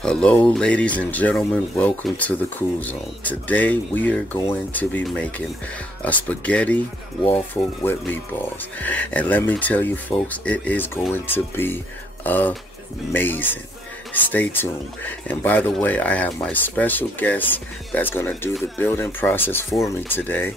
Hello, ladies and gentlemen. Welcome to the Kool Zone. Today we are going to be making a spaghetti waffle with meatballs. And let me tell you, folks, it is going to be amazing. Stay tuned. And by the way, I have my special guest that's going to do the building process for me today,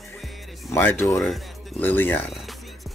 my daughter, Liliana.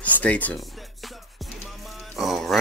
Stay tuned.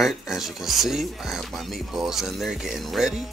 As you can see, I have my meatballs in there getting ready.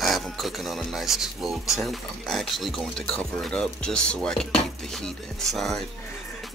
I have them cooking on a nice low temp. I'm actually going to cover it up just so I can keep the heat inside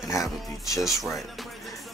and have it be just right.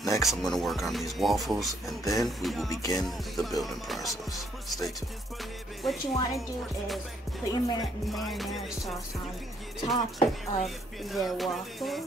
Next, I'm going to work on these waffles and then we will begin the building process. Stay tuned. What you want to do is put your mar marinara sauce on top of the waffle.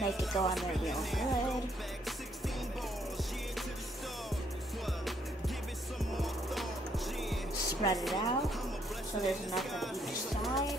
Make it go on there real good. Spread it out so there's enough on each side.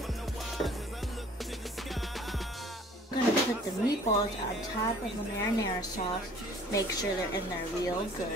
I'm gonna put the meatballs on top of the marinara sauce. Make sure they're in there real good.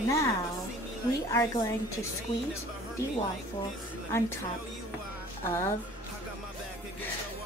Now we are going to squeeze the waffle on top of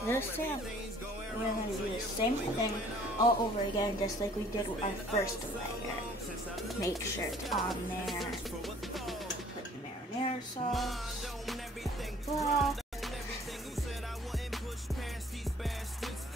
the sandwich. We're going to do the same thing all over again, just like we did with our first layer. Make sure it's on there.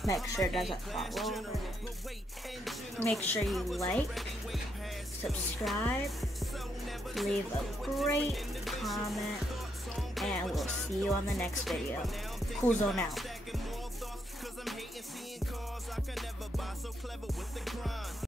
Make sure it doesn't fall over. Make sure you like, subscribe, leave a great comment, and we'll see you on the next video. Kool Zone out.